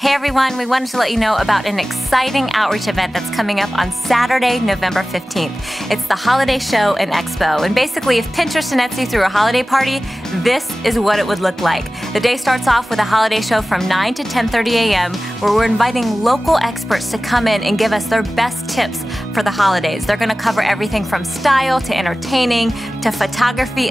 Hey everyone, we wanted to let you know about an exciting outreach event that's coming up on Saturday, November 15th. It's the Holiday Show and Expo. And basically, if Pinterest and Etsy threw a holiday party, this is what it would look like. The day starts off with a holiday show from 9 to 10:30 a.m. where we're inviting local experts to come in and give us their best tips for the holidays. They're going to cover everything from style to entertaining to photography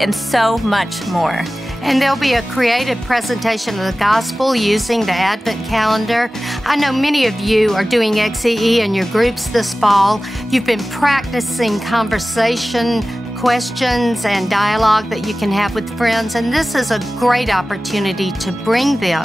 and so much more. And there'll be a creative presentation of the gospel using the Advent calendar. I know many of you are doing XCE in your groups this fall. You've been practicing conversation, questions, and dialogue that you can have with friends, and this is a great opportunity to bring them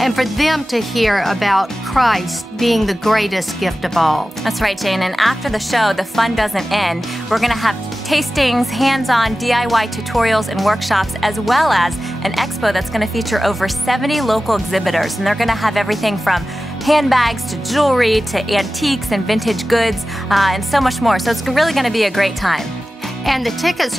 and for them to hear about Christ being the greatest gift of all. That's right, Jane. And after the show, the fun doesn't end. We're going to have tastings, hands on DIY tutorials, and workshops, as well as an expo that's going to feature over 70 local exhibitors. And they're going to have everything from handbags to jewelry to antiques and vintage goods uh, and so much more. So it's really going to be a great time. And the tickets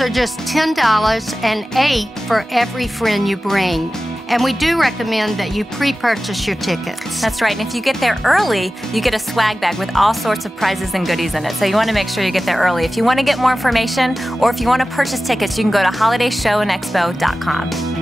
are just $10 and 8 for every friend you bring. And we do recommend that you pre purchase your tickets. That's right. And if you get there early, you get a swag bag with all sorts of prizes and goodies in it. So you want to make sure you get there early. If you want to get more information or if you want to purchase tickets, you can go to holidayshowandexpo.com.